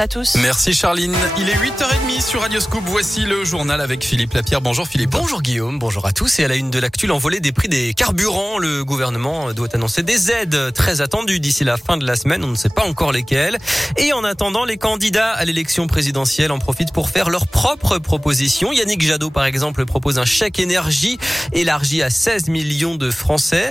à tous. Merci Charline. Il est 8h30 sur Radio Scoop. Voici le journal avec Philippe Lapierre. Bonjour Philippe. Bonjour Guillaume, bonjour à tous. Et à la une de l'actu, l'envolée des prix des carburants. Le gouvernement doit annoncer des aides très attendues d'ici la fin de la semaine. On ne sait pas encore lesquelles. Et en attendant, les candidats à l'élection présidentielle en profitent pour faire leurs propres propositions. Yannick Jadot, par exemple, propose un chèque énergie élargi à 16 millions de Français.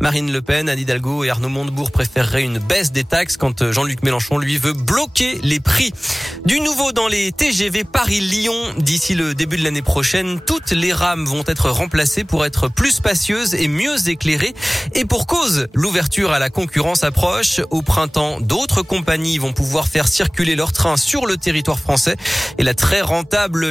Marine Le Pen, Anne Hidalgo et Arnaud Montebourg préféreraient une baisse des taxes quand Jean-Luc Mélenchon, lui, veut bloquer les prix. prix Du nouveau dans les TGV Paris-Lyon, d'ici le début de l'année prochaine, toutes les rames vont être remplacées pour être plus spacieuses et mieux éclairées. Et pour cause, l'ouverture à la concurrence approche. Au printemps, d'autres compagnies vont pouvoir faire circuler leurs trains sur le territoire français. Et la très rentable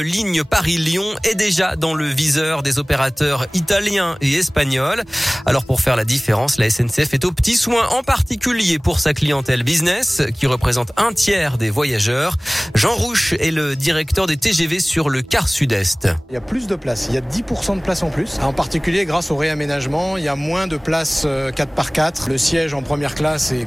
ligne Paris-Lyon est déjà dans le viseur des opérateurs italiens et espagnols. Alors pour faire la différence, la SNCF est au petit soin, en particulier pour sa clientèle business, qui représente un tiers des voyageurs. Jean Rouche est le directeur des TGV sur le quart sud-est. Il y a plus de places, il y a 10% de places en plus. En particulier grâce au réaménagement, il y a moins de places 4x4. Le siège en première classe est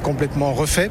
complètement refait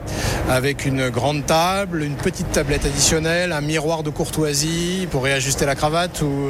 avec une grande table, une petite tablette additionnelle, un miroir de courtoisie pour réajuster la cravate ou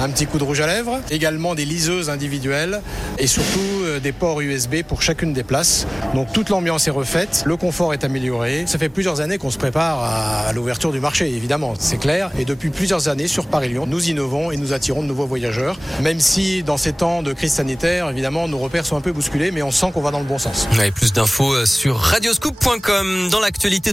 un petit coup de rouge à lèvres. Également des liseuses individuelles et surtout des ports USB pour chacune des places. Donc toute l'ambiance est refaite, le confort est amélioré. Ça fait plusieurs années qu'on se prépare à l'ouverture du marché, évidemment, c'est clair. Et depuis plusieurs années sur Paris-Lyon, nous innovons et nous attirons de nouveaux voyageurs. Même si dans ces temps de crise sanitaire, évidemment, nos repères sont un peu bousculés, mais on sent qu'on va dans le bon sens. Vous avez plus d'infos sur radioscoop.com. Dans l'actualité,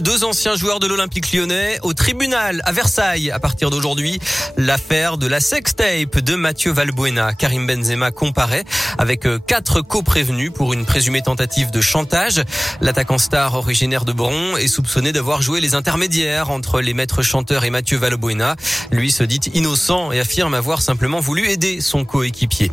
deux anciens joueurs de l'Olympique lyonnais au tribunal à Versailles à partir d'aujourd'hui. L'affaire de la sextape de Mathieu Valbuena. Karim Benzema comparaît avec quatre co-prévenus pour une présumée tentative de chantage. L'attaquant star originaire de Bron est soupçonné d'avoir joué les intermédiaires entre les maîtres chanteurs et Mathieu Valbuena. Lui se dit innocent et affirme avoir simplement voulu aider son coéquipier.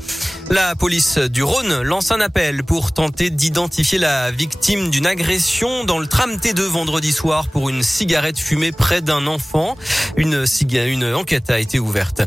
La police du Rhône lance un appel pour tenter d'identifier la victime d'une agression dans le tram T2 vendredi soir pour une cigarette fumée près d'un enfant. Une, une enquête a été ouverte.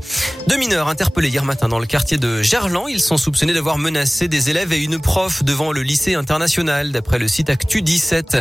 Deux mineurs interpellés hier matin dans le quartier de Gerland. Ils sont soupçonnés d'avoir menacé des élèves et une prof devant le lycée international, d'après le site Actu 17.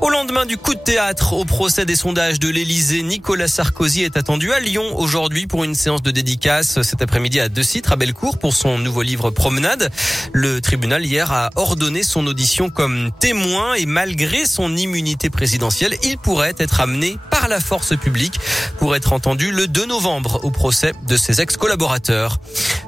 Au lendemain du coup de théâtre au procès des sondages de Nicolas Sarkozy est attendu à Lyon aujourd'hui pour une séance de dédicace cet après-midi à deux sites à Bellecour pour son nouveau livre Promenade. Le tribunal hier a ordonné son audition comme témoin et malgré son immunité présidentielle, il pourrait être amené par la force publique pour être entendu le 2 novembre au procès de ses ex-collaborateurs.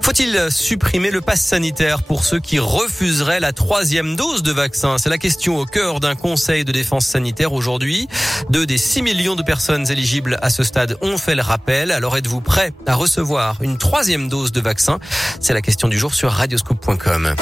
Faut-il supprimer le pass sanitaire pour ceux qui refuseraient la troisième dose de vaccin? C'est la question au cœur d'un conseil de défense sanitaire aujourd'hui. Deux des 6 millions de personnes éligibles à ce stade ont fait le rappel. Alors êtes-vous prêt à recevoir une troisième dose de vaccin? C'est la question du jour sur radioscope.com.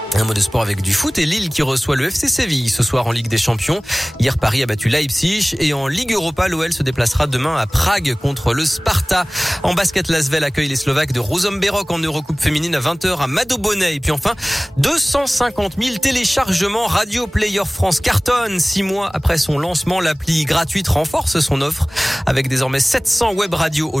Un mot de sport avec du foot et Lille qui reçoit le FC Séville ce soir en Ligue des Champions. Hier, Paris a battu Leipzig et en Ligue Europa, l'OL se déplacera demain à Prague contre le Sparta. En basket, Lasvel accueille les Slovaques de Rouzom-Berok en Eurocoupe féminine à 20h à Madobonnet. Et puis enfin, 250 000 téléchargements Radio Player France cartonne. Six mois après son lancement, l'appli gratuite renforce son offre avec désormais 700 web radios au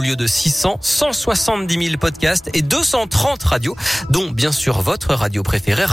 lieu de 600, 170 000 podcasts et 230 radios, dont bien sûr votre radio préférée,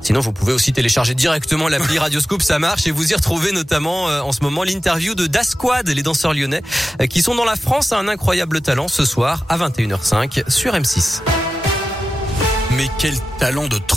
Sinon, vous pouvez aussi télécharger directement l'appli Radio Scoop, ça marche et vous y retrouvez notamment euh, en ce moment l'interview de Dasquad, les danseurs lyonnais, euh, qui sont dans la France à un incroyable talent ce soir à 21h05 sur M6. Mais quel talent de